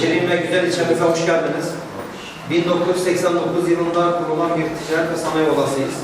Şirin ve güzel ilçemize hoş geldiniz. 1989 yılında kurulan bir ticaret ve sanayi odasıyız.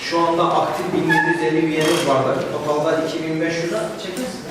Şu anda aktif 1750 üyemiz vardır. Totalda 2500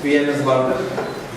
üyemiz vardır.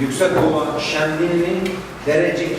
Yüksekova, Şemdinli, Derecik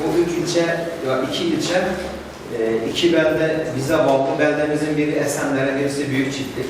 bu üç ilçe, ya iki ilçe, e, iki belde bize bağlı. Beldemizin biri Esenler'e, birisi Büyükçiftlik.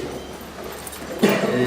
E,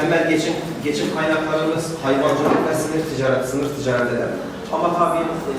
temel geçim geçim kaynaklarımız hayvancılık ve sınır ticaret, sınır ticaretidir. Ama tabii e,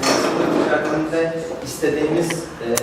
ticaretinde istediğimiz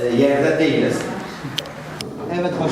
e, yerde değiliz. Evet baş,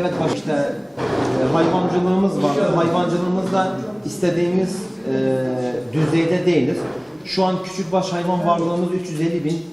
evet baş işte e, hayvancılığımız var. Hayvancılığımızda istediğimiz e, düzeyde değiliz. Şu an küçükbaş hayvan varlığımız 350 bin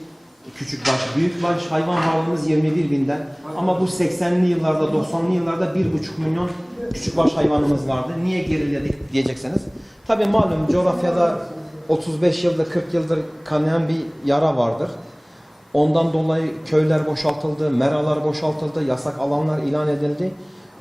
küçükbaş, büyükbaş hayvan varlığımız 21 binden. Ama bu 80'li yıllarda, 90'lı yıllarda 1,5 milyon küçükbaş hayvanımız vardı. Niye geriledik diyecekseniz. Tabii malum coğrafyada 35 yıldır, 40 yıldır kanayan bir yara vardır. Ondan dolayı köyler boşaltıldı, meralar boşaltıldı, yasak alanlar ilan edildi.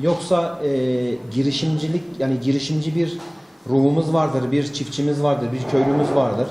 Yoksa e, girişimcilik yani girişimci bir ruhumuz vardır, bir çiftçimiz vardır, bir köylümüz vardır.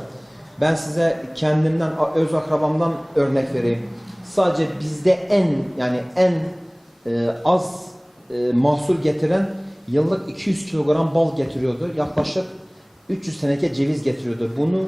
Ben size kendimden, öz akrabamdan örnek vereyim. Sadece bizde en yani en e, az e, mahsul getiren yıllık 200 kilogram bal getiriyordu. Yaklaşık 300 teneke ceviz getiriyordu. Bunu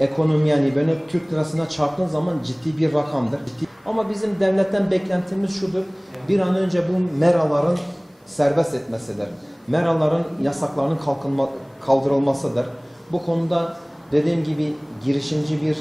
ekonomi yani böyle Türk lirasına çarptığın zaman ciddi bir rakamdır. Ciddi- Ama bizim devletten beklentimiz şudur. Bir an önce bu meraların serbest etmesidir. Meraların yasaklarının kalkınma, kaldırılmasıdır. Bu konuda dediğim gibi girişimci bir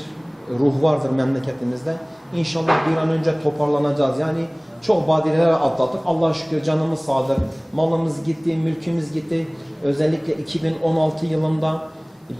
ruh vardır memleketimizde. İnşallah bir an önce toparlanacağız. Yani çok badireler atlattık. Allah'a şükür canımız sağdır. Malımız gitti, mülkümüz gitti. Özellikle 2016 yılında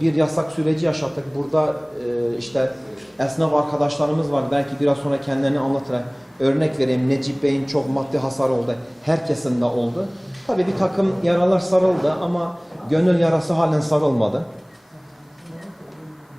bir yasak süreci yaşattık. Burada e, işte esnaf arkadaşlarımız var. Belki biraz sonra kendilerini anlatırlar. Örnek vereyim. Necip Bey'in çok maddi hasar oldu. Herkesin de oldu. Tabii bir takım yaralar sarıldı ama gönül yarası halen sarılmadı.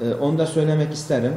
E, onu da söylemek isterim.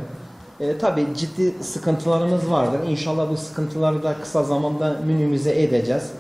E, tabii ciddi sıkıntılarımız vardır. İnşallah bu sıkıntıları da kısa zamanda minimize edeceğiz.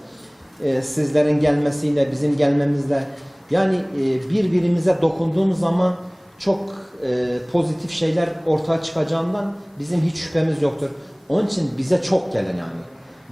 E, sizlerin gelmesiyle, bizim gelmemizle yani e, birbirimize dokunduğumuz zaman çok e, pozitif şeyler ortaya çıkacağından bizim hiç şüphemiz yoktur. Onun için bize çok gelen yani.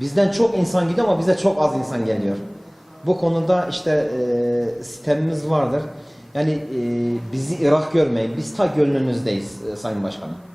Bizden çok insan gidiyor ama bize çok az insan geliyor. Bu konuda işte e, sistemimiz vardır. Yani e, bizi Irak görmeyin. Biz ta gönlünüzdeyiz e, Sayın Başkanım.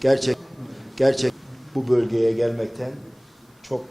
Gerçek, gerçek bu bölgeye gelmekten çok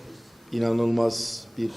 inanılmaz bir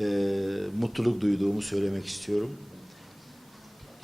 e, mutluluk duyduğumu söylemek istiyorum.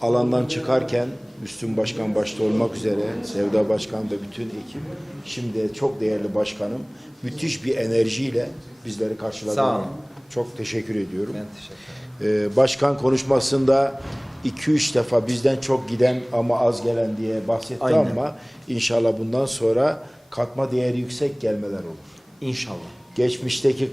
Alandan çıkarken Müslüm Başkan başta olmak üzere Sevda Başkan ve bütün ekip şimdi çok değerli başkanım müthiş bir enerjiyle bizleri karşıladı. Sağ olun. Çok teşekkür ediyorum. Ben teşekkür ederim. Ee, başkan konuşmasında 2-3 defa bizden çok giden ama az gelen diye bahsetti Aynen. ama inşallah bundan sonra katma değeri yüksek gelmeler olur. İnşallah. Geçmişteki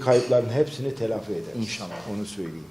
kayıpların hepsini telafi ederiz. İnşallah. Onu söyleyeyim.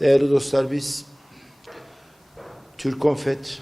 Değerli dostlar biz Türkonfet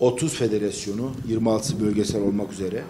30 federasyonu 26 bölgesel olmak üzere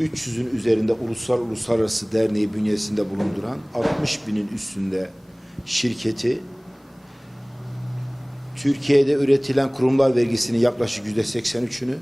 300'ün üzerinde ulusal uluslararası derneği bünyesinde bulunduran 60 binin üstünde şirketi Türkiye'de üretilen kurumlar vergisinin yaklaşık yüzde 83'ünü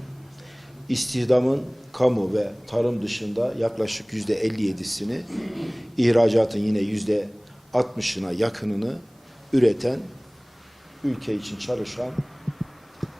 istihdamın kamu ve tarım dışında yaklaşık yüzde 57'sini ihracatın yine yüzde 60'ına yakınını üreten ülke için çalışan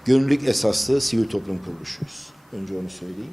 gönüllülük esaslı sivil toplum kuruluşuyuz. Önce onu söyleyeyim.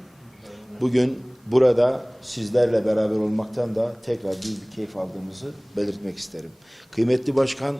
Bugün burada sizlerle beraber olmaktan da tekrar büyük bir keyif aldığımızı belirtmek isterim. Kıymetli başkan,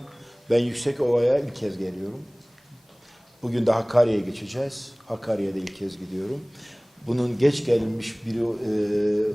ben Yüksekova'ya ilk kez geliyorum. Bugün de Hakkari'ye geçeceğiz. Hakkari'ye de ilk kez gidiyorum. Bunun geç gelinmiş bir e,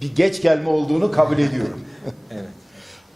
bir geç gelme olduğunu kabul ediyorum. Evet.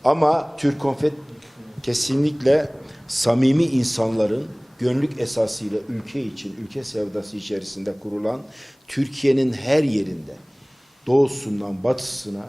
Ama Türk Konfet kesinlikle samimi insanların gönüllük esasıyla ülke için, ülke sevdası içerisinde kurulan Türkiye'nin her yerinde doğusundan batısına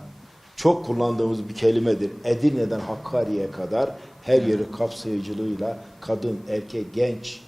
çok kullandığımız bir kelimedir. Edirne'den Hakkari'ye kadar her yeri kapsayıcılığıyla kadın, erkek, genç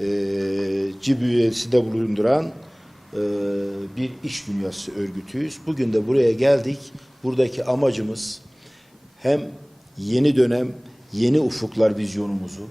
e, cibüyesinde bulunduran e, bir iş dünyası örgütüyüz. Bugün de buraya geldik. Buradaki amacımız hem yeni dönem, yeni ufuklar vizyonumuzu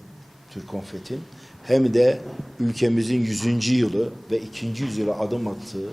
Türk Konfet'in hem de ülkemizin 100. yılı ve 2. yüzyıla adım attığı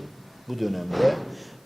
bu dönemde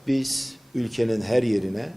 biz ülkenin her yerine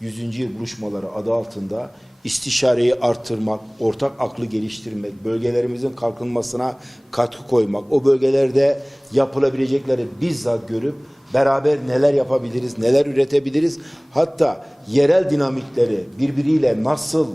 100. yıl buluşmaları adı altında istişareyi artırmak, ortak aklı geliştirmek, bölgelerimizin kalkınmasına katkı koymak, o bölgelerde yapılabilecekleri bizzat görüp beraber neler yapabiliriz, neler üretebiliriz, hatta yerel dinamikleri birbiriyle nasıl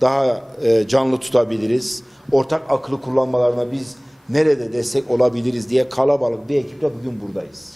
daha e, canlı tutabiliriz, ortak aklı kullanmalarına biz nerede destek olabiliriz diye kalabalık bir ekiple bugün buradayız.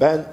Ben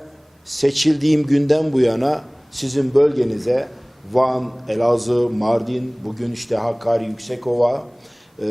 seçildiğim günden bu yana sizin bölgenize Van, Elazığ, Mardin, bugün işte Hakkari, Yüksekova e,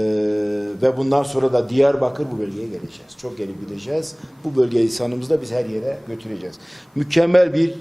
ve bundan sonra da Diyarbakır bu bölgeye geleceğiz. Çok gelip gideceğiz. Bu bölge insanımızı da biz her yere götüreceğiz. Mükemmel bir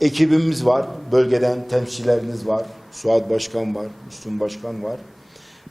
ekibimiz var. Bölgeden temsilcileriniz var. Suat Başkan var, Müslüm Başkan var.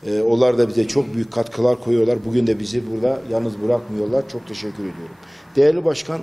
Ee, onlar da bize çok büyük katkılar koyuyorlar. Bugün de bizi burada yalnız bırakmıyorlar. Çok teşekkür ediyorum. Değerli Başkan,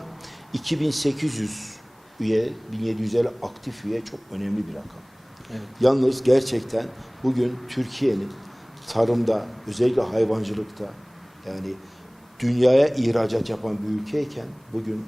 2800 üye, 1750 aktif üye çok önemli bir rakam. Evet. Yalnız gerçekten bugün Türkiye'nin tarımda, özellikle hayvancılıkta yani dünyaya ihracat yapan bir ülkeyken bugün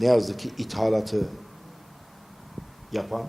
ne yazık ki ithalatı yapan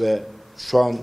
ve şu an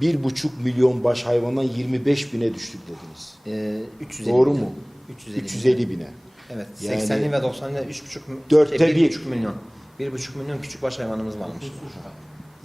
bir buçuk milyon baş hayvandan 25 bine düştük dediniz. Ee, 350 Doğru bin. mu? 350, 350 bine. Evet. Yani- 80'li ve 90'lı 3,5 Dörtte şey, bir. 1,5 milyon. 1,5 milyon küçük baş hayvanımız varmış.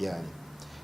Yani.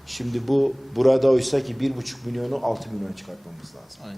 Şimdi bu burada oysa ki bir buçuk milyonu 6 milyon çıkartmamız lazım. Aynen.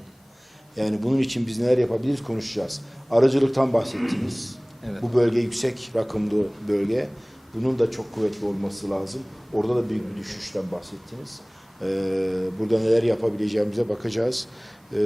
Yani bunun için biz neler yapabiliriz konuşacağız. Aracılıktan bahsettiniz. Evet. Bu bölge yüksek rakımlı bölge. Bunun da çok kuvvetli olması lazım. Orada da büyük bir düşüşten bahsettiniz. Ee, burada neler yapabileceğimize bakacağız. Ee,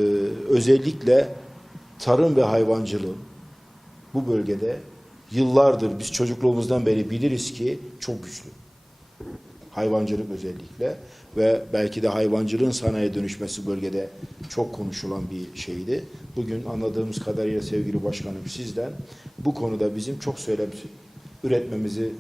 özellikle tarım ve hayvancılığın bu bölgede yıllardır biz çocukluğumuzdan beri biliriz ki çok güçlü. Hayvancılık özellikle ve belki de hayvancılığın sanayiye dönüşmesi bölgede çok konuşulan bir şeydi. Bugün anladığımız kadarıyla sevgili başkanım sizden bu konuda bizim çok söylem üretmemizi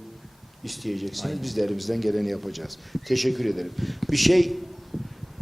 isteyeceksiniz. Biz de elimizden geleni yapacağız. Teşekkür ederim. Bir şey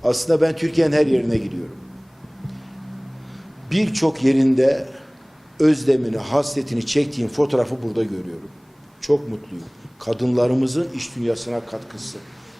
aslında ben Türkiye'nin her yerine gidiyorum. Birçok yerinde özlemini, hasretini çektiğim fotoğrafı burada görüyorum. Çok mutluyum. Kadınlarımızın iş dünyasına katkısı.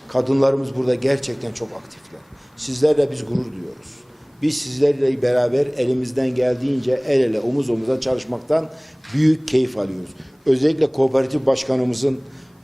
Kadınlarımız burada gerçekten çok aktifler. Sizlerle biz gurur duyuyoruz. Biz sizlerle beraber elimizden geldiğince el ele omuz omuza çalışmaktan büyük keyif alıyoruz. Özellikle kooperatif başkanımızın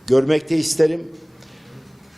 görmekte isterim.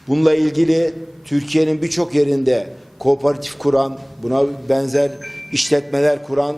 Bununla ilgili Türkiye'nin birçok yerinde kooperatif kuran, buna benzer işletmeler kuran,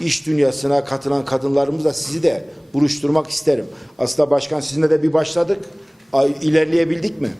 iş dünyasına katılan kadınlarımızla sizi de buluşturmak isterim. Aslında başkan sizinle de bir başladık. İlerleyebildik mi?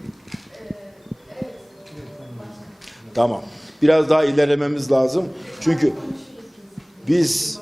Tamam. Biraz daha ilerlememiz lazım. Çünkü biz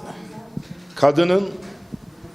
kadının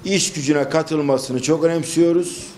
iş gücüne katılmasını çok önemsiyoruz.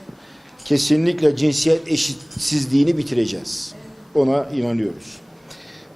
Kesinlikle cinsiyet eşitsizliğini bitireceğiz. Ona inanıyoruz.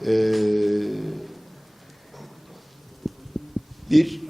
Ee, bir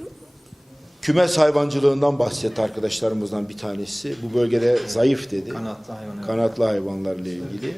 kümes hayvancılığından bahsetti arkadaşlarımızdan bir tanesi. Bu bölgede zayıf dedi. Kanatlı hayvan. evet. Kanatlı hayvanlarla ilgili.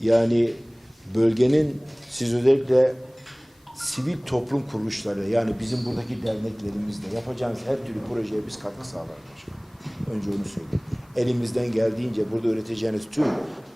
Yani bölgenin siz özellikle sivil toplum kuruluşları yani bizim buradaki derneklerimizde yapacağımız her türlü projeye biz katkı sağlarız. Önce onu söyleyeyim. Elimizden geldiğince burada üreteceğiniz tüm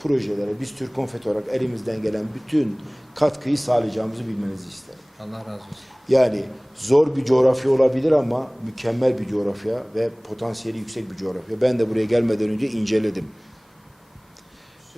projelere biz Türk Konfet olarak elimizden gelen bütün katkıyı sağlayacağımızı bilmenizi isterim. Allah razı olsun. Yani zor bir coğrafya olabilir ama mükemmel bir coğrafya ve potansiyeli yüksek bir coğrafya. Ben de buraya gelmeden önce inceledim.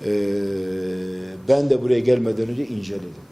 Ee, ben de buraya gelmeden önce inceledim.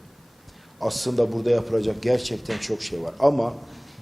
Aslında burada yapılacak gerçekten çok şey var. Ama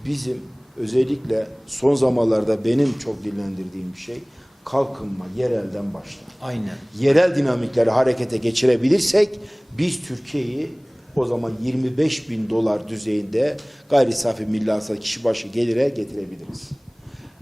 bizim özellikle son zamanlarda benim çok dillendirdiğim bir şey kalkınma yerelden başlar Aynen. yerel dinamikleri harekete geçirebilirsek biz Türkiye'yi o zaman 25 bin dolar düzeyinde gayri safi milli hasıla kişi başı gelire getirebiliriz.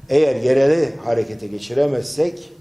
Eğer yereli harekete geçiremezsek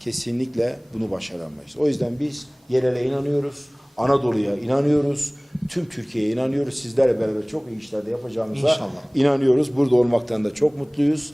kesinlikle bunu başaramayız. O yüzden biz yerele inanıyoruz. Anadolu'ya inanıyoruz. Tüm Türkiye'ye inanıyoruz. Sizlerle beraber çok iyi işler de yapacağımıza İnşallah. inanıyoruz. Burada olmaktan da çok mutluyuz.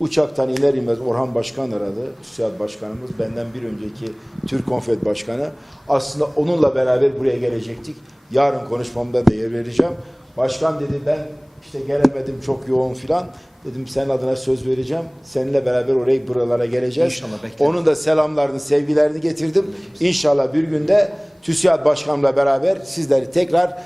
Uçaktan iner inmez Orhan Başkan aradı. TÜSİAD Başkanımız benden bir önceki Türk Konfet Başkanı. Aslında onunla beraber buraya gelecektik. Yarın konuşmamda da yer vereceğim. Başkan dedi ben işte gelemedim çok yoğun filan. Dedim senin adına söz vereceğim. Seninle beraber oraya buralara geleceğiz. İnşallah, bekleriz. Onun da selamlarını, sevgilerini getirdim. İnşallah bir günde TÜSİAD Başkanımla beraber sizleri tekrar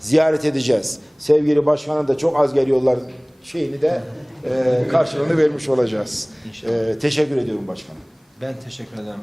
ziyaret edeceğiz. Sevgili başkanın da çok az geliyorlar şeyini de e, karşılığını vermiş olacağız. E, teşekkür ediyorum başkanım. Ben teşekkür ederim.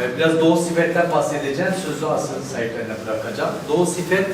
Ee, Biraz Doğu Sifet'ten bahsedeceğim. Sözü asıl sahiplerine bırakacağım. Doğu Sifet,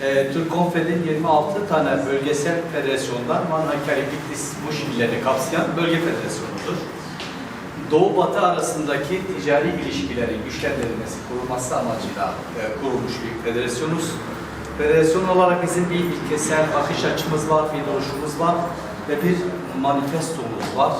e, Türk Konfed'in 26 tane bölgesel federasyondan Van, Hakkari, Bitlis, Muş illerini kapsayan bölge federasyonudur. Doğu Batı arasındaki ticari ilişkilerin güçlendirilmesi, kurulması amacıyla e, kurulmuş bir federasyonuz. Federasyon olarak bizim bir ilkesel bakış açımız var, bir duruşumuz var ve bir manifestomuz var.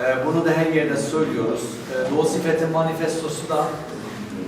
Ee, Bunu da her yerde söylüyoruz. Ee, Doğu Sifet'in manifestosu da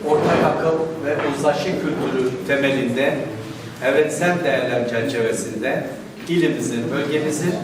ortak akıl ve uzlaşı kültürü temelinde evrensel değerler çerçevesinde ilimizin, bölgemizin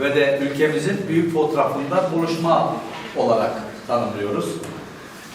ve de ülkemizin büyük fotoğrafında buluşma olarak tanımlıyoruz.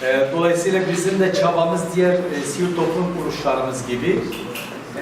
Ee, Dolayısıyla bizim de çabamız diğer e, sivil toplum kuruluşlarımız gibi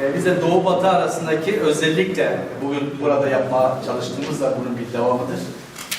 e, bize Doğu Batı arasındaki özellikle bugün burada yapmaya çalıştığımız da bunun bir devamıdır.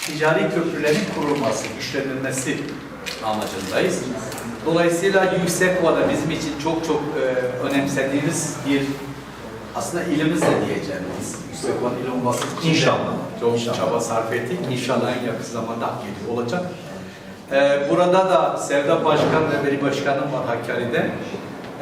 Ticari köprülerin kurulması, güçlendirilmesi amacındayız. Dolayısıyla Yüksekova'da bizim için çok çok e, önemsediğimiz bir aslında ilimiz de diyeceğim biz. Yüksekova'nın il olması İnşallah. çok çaba sarf ettik. İnşallah en yakın zamanda hak ediyor olacak. Ee, burada da Sevda Başkan ve Veli Başkanım var Hakkari'de.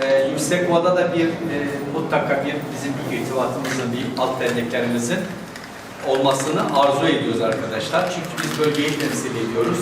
Ee, Yüksekova'da da bir e, mutlaka bir bizim bir irtibatımızın, bir alt derneklerimizin olmasını arzu ediyoruz arkadaşlar. Çünkü biz bölgeyi temsil ediyoruz.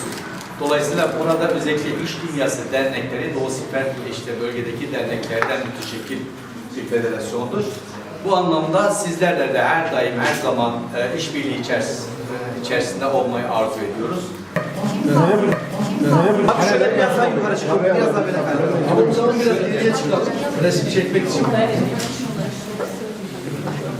Dolayısıyla burada özellikle iş dünyası dernekleri, Doğu Siper işte bölgedeki derneklerden müteşekkil bir federasyondur. Bu anlamda sizlerle de her daim, her zaman e, işbirliği içerisinde, içerisinde olmayı arzu ediyoruz. Abi şöyle biraz daha yukarı çıkalım. Biraz daha böyle kaydı. Adamı zaman biraz ileriye çıkalım. Resim çekmek için.